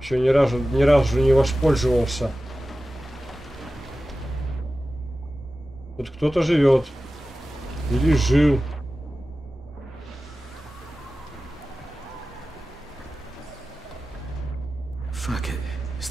Еще ни разу, ни разу не воспользовался. Тут кто-то живет. Или жил.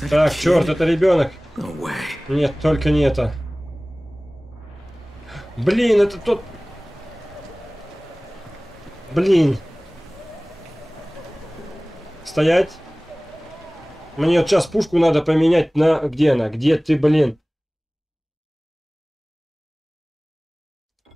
Так, черт, это ребенок. Нет, только не это. Блин, это тот... Блин. Стоять. Мне вот сейчас пушку надо поменять на... Где она? Где ты, блин?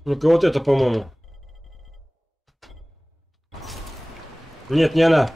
Ну-ка, вот это, по-моему. Нет, не она.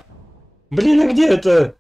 Блин, а где это?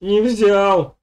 Не взял.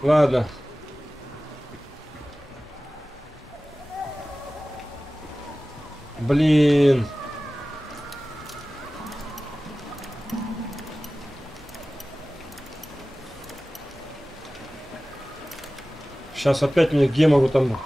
Ладно. Блин. Сейчас опять мне гемору там.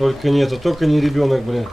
Только не это, только не ребенок, блин.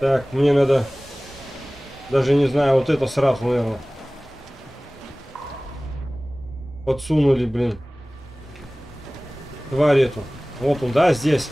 Так, мне надо... Даже не знаю, вот это сразу, наверное. Подсунули, блин. Тварь эту. Вот он, да, здесь.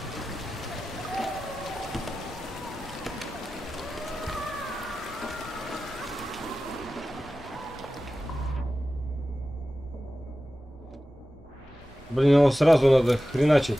Блин, его сразу надо хреначить.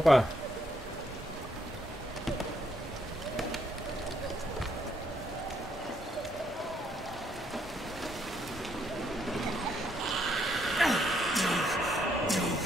Опа.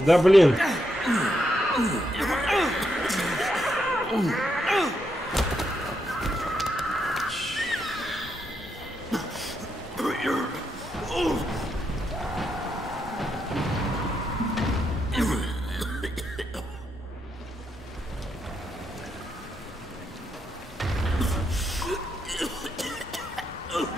Да блин.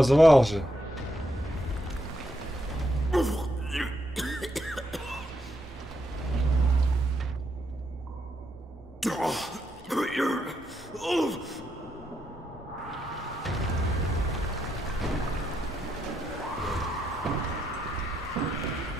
Позвал же.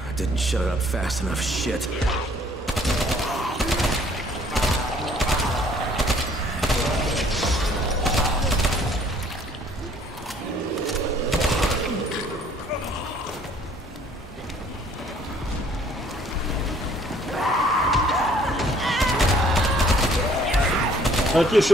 I didn't shut up fast enough. Shit.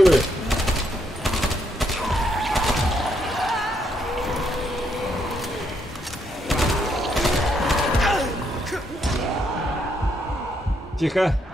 вы? Тихо.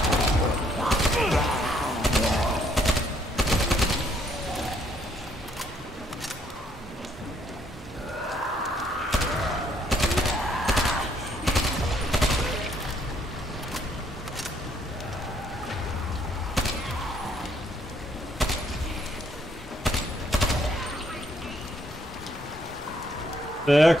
Так.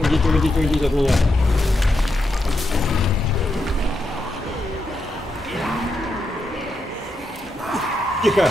Уйдите, уйдите, уйдите от меня. Тихо.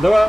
Давай.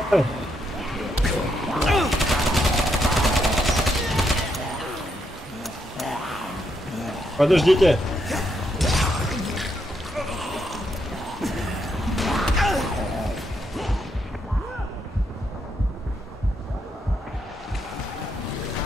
Подождите.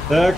Так.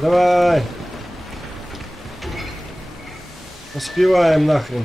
Давай. Успеваем нахрен.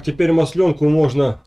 Так, теперь масленку можно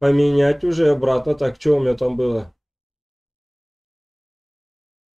поменять уже обратно. Так, что у меня там было?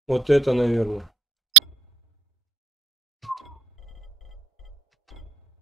Вот это, наверное.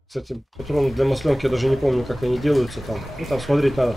Кстати, патроны для масленки я даже не помню, как они делаются там. Ну, там смотреть надо.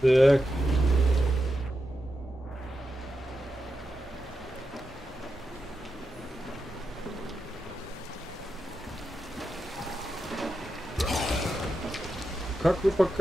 Так.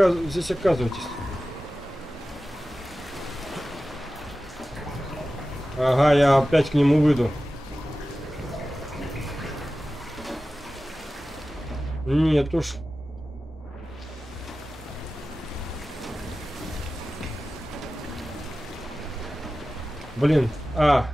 Здесь оказываетесь? Ага, я опять к нему выйду. Нет уж. Блин, а.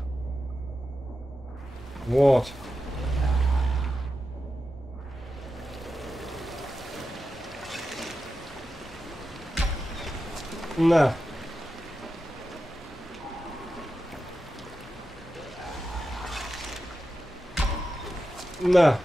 Вот. На. На.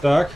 Так.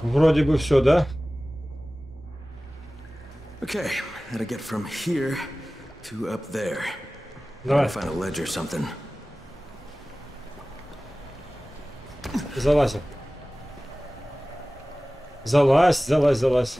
Вроде бы все, да? Okay, how to get from here to up there. Давай, Find a ledge or something. залазим. Залазь, залазь, залазь.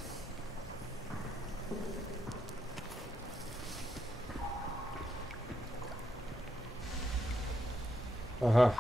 Ага.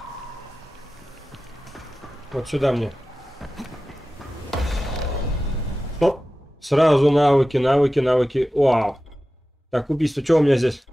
Вот сюда мне. Сразу навыки, навыки, навыки. Вау. Так, убийство. Что у меня здесь?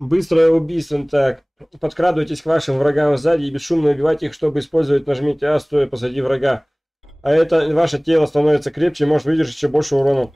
Быстрое убийство. Так, подкрадывайтесь к вашим врагам сзади и бесшумно убивайте их, чтобы использовать. Нажмите А, стоя позади врага. А это ваше тело становится крепче и может выдержать еще больше урона.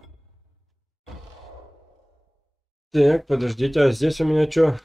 Так, подождите, а здесь у меня что?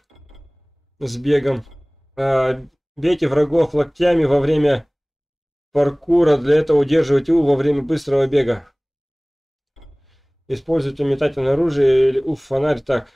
С бегом. А, Бейте врагов локтями во время паркура. Для этого удерживайте У во время быстрого бега. Используйте метательное оружие или уф, фонарь. Так.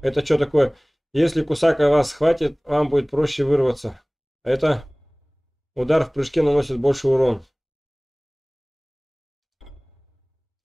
Это что такое? Если Кусака вас схватит, вам будет проще вырваться. Это удар в прыжке наносит больше урон.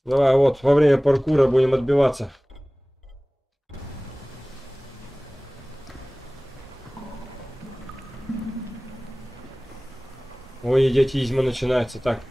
Давай, вот, во время паркура будем отбиваться. Ой, идиотизма начинается. Так.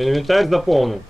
Инвентарь заполнен.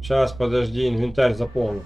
Сейчас, подожди, инвентарь заполнен.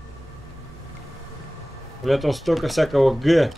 У меня там столько всякого Г.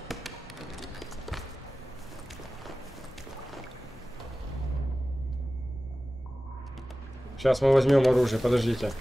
Сейчас мы возьмем оружие, подождите.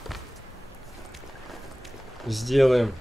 Сделаем.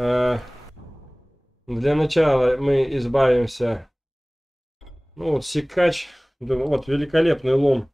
А, для начала мы избавимся. Ну вот секач. Вот великолепный лом.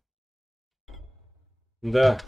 Да.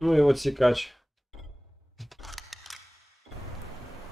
Ну и вот секач.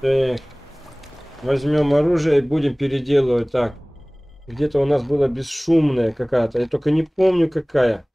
Так. Возьмем оружие и будем переделывать. Так. Где-то у нас была бесшумная какая-то. Я только не помню какая.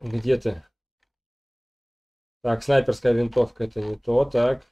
Где ты? Так, снайперская винтовка это не то. Так.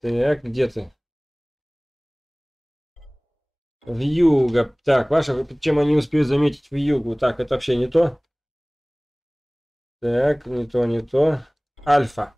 Так, где ты? В юго. Так, ваша, чем они успеют заметить в югу? Так, это вообще не то. Так, не то, не то. Альфа.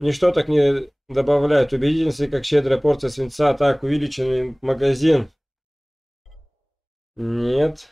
Ничто так не добавляет убедительности, как щедрая порция свинца. Так, увеличенный магазин. Нет.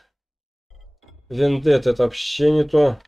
Вендет это вообще не то.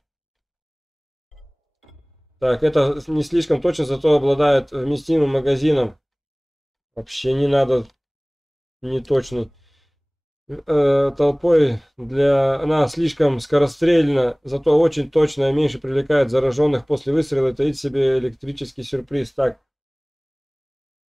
Так, это не слишком точно, зато обладает вместимым магазином. Вообще не надо не точный. Э, толпой для... Она слишком скорострельна, зато очень точно меньше привлекает зараженных после выстрела и себе электрический сюрприз. Так,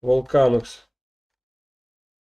Волканукс.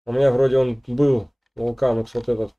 У меня вроде он был, Волканукс, вот этот.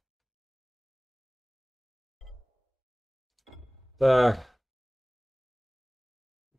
Так.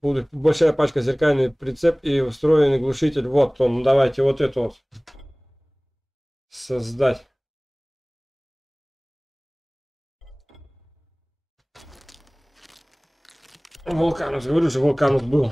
Будет большая пачка зеркальный прицеп и встроенный глушитель. Вот он. Давайте вот это вот создать. Вулканус, говорю же, Вулканус был.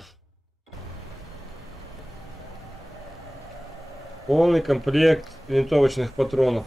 Полный комплект винтовочных патронов.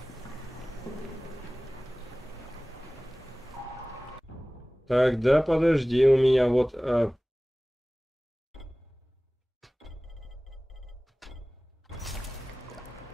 Тогда подожди, у меня вот... А...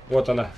Вот она.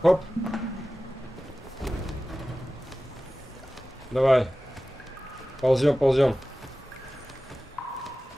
Хоп. Давай. Ползем, ползем.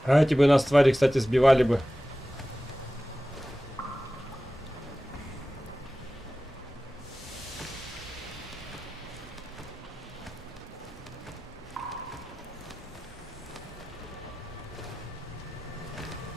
А эти бы нас твари, кстати, сбивали бы.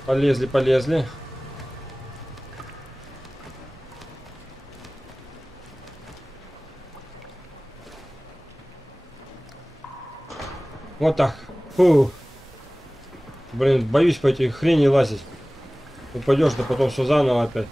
Полезли, полезли. Вот так. Фу. Блин, боюсь по этой хрени лазить. Упадешь, да потом все заново опять.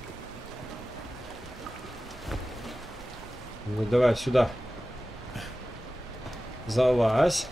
Ну давай сюда. Залазь.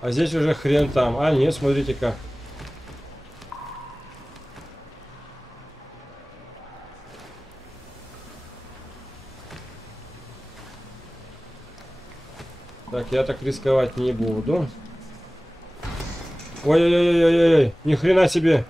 А здесь уже хрен там. А, нет, смотрите-ка. Я так рисковать не буду. Ой-ой-ой-ой-ой, ни хрена себе.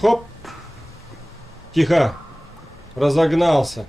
Хоп. Тихо. Разогнался.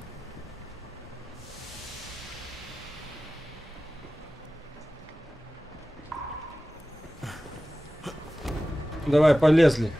Давай, полезли.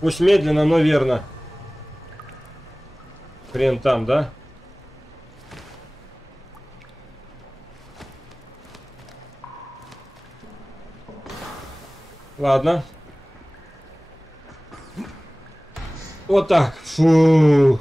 Пусть медленно, но верно. Хрен там, да? Ладно. Вот так. Фух.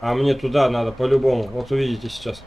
А мне туда надо по-любому. Вот увидите сейчас.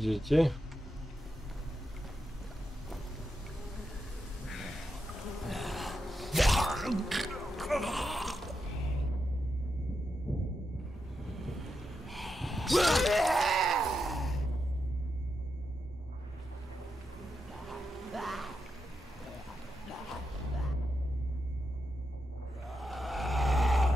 Подождите.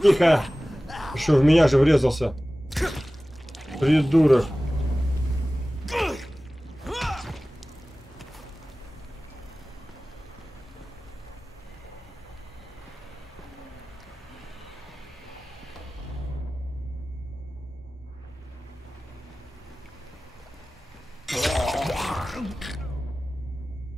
Тихо! Еще в меня же врезался. Придурок.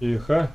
Тихо.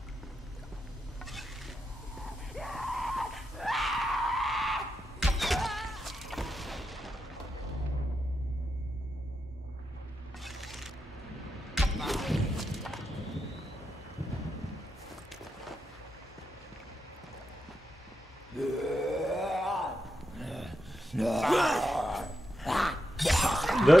Да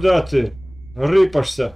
куда ты? Рыпашься.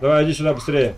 Давай, иди сюда быстрее.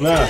На.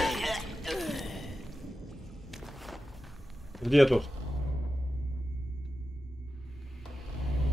Где тут?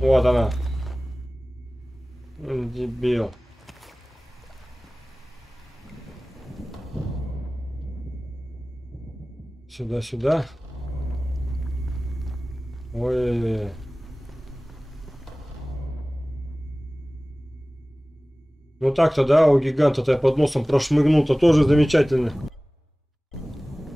Вот она. Дебил. Сюда, сюда. Ой. Ну так-то, да, у гиганта-то я под носом прошмыгнул-то тоже замечательно.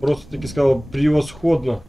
Просто таки сказал, превосходно.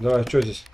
Давай, что здесь?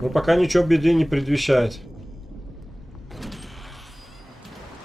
Ну пока ничего беды не предвещает.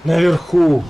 Наверху.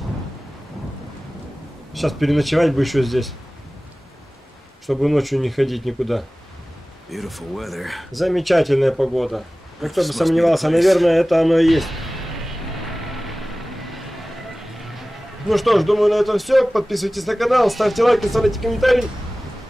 Сейчас переночевать бы еще здесь. Чтобы ночью не ходить никуда. Замечательная погода. Ну кто бы сомневался, наверное, это оно и есть. Ну что ж, думаю, на этом все. Подписывайтесь на канал, ставьте лайки, ставьте комментарии.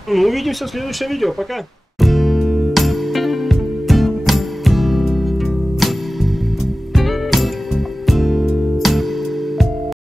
Ну, Увидимся в следующем видео. Пока.